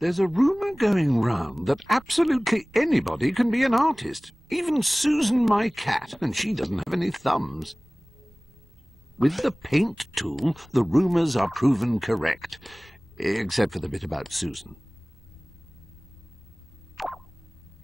There's a rumour going round that absolutely anybody can be an artist. Even Susan, my cat, and she doesn't have any thumbs. With the paint tool, the rumours are proven correct, except for the bit about Susan.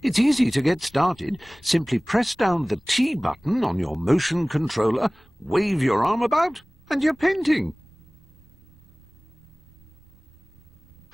It's easy to get started. Simply press down the T button on your motion controller, wave your arm about, and you're painting.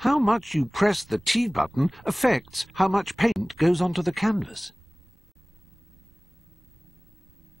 How much you press the T button affects how much paint goes onto the canvas.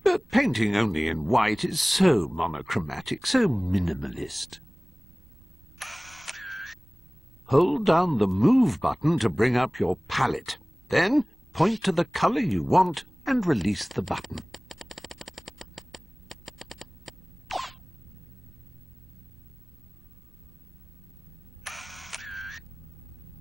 But painting only in white is so monochromatic, so minimalist. Hold down the Move button to bring up your palette. Then point to the colour you want and release the button.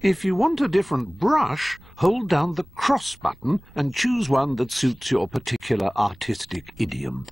If you want a different brush, hold down the cross button and choose one that suits your particular artistic idiom.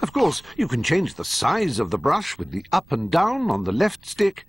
Of course, you can change the size of the brush with the up and down on the left stick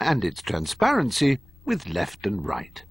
and its transparency with left and right.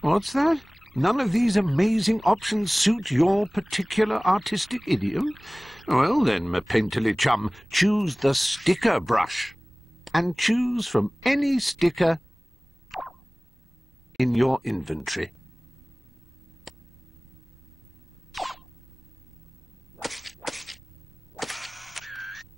What's that? None of these amazing options suit your particular artistic idiom? Well then, my painterly chum, choose the sticker brush. And choose from any sticker in your inventory.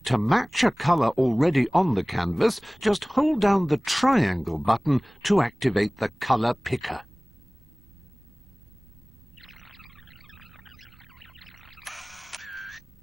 To match a colour already on the canvas, just hold down the triangle button to activate the colour picker.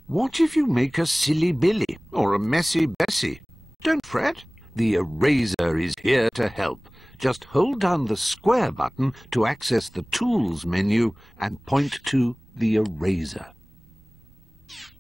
What if you make a silly Billy or a messy Bessie? Don't fret, the eraser is here to help. Just hold down the square button to access the Tools menu and point to the eraser.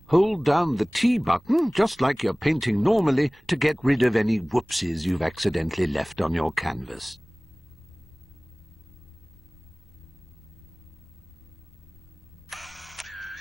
Hold down the T button, just like you're painting normally, to get rid of any whoopsies you've accidentally left on your canvas.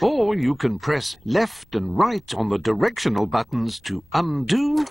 Or you can press left and right on the directional buttons to undo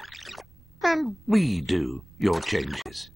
and redo your changes.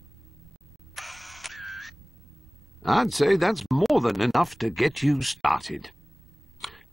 I'd say that's more than enough to get you started.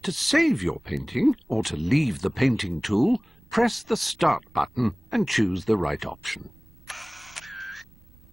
To save your painting, or to leave the painting tool, press the Start button and choose the right option.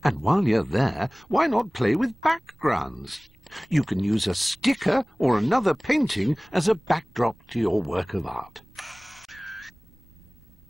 And while you're there, why not play with backgrounds? You can use a sticker or another painting as a backdrop to your work of art.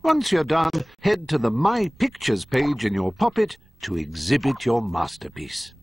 Once you're done, head to the My Pictures page in your Poppet to exhibit your masterpiece.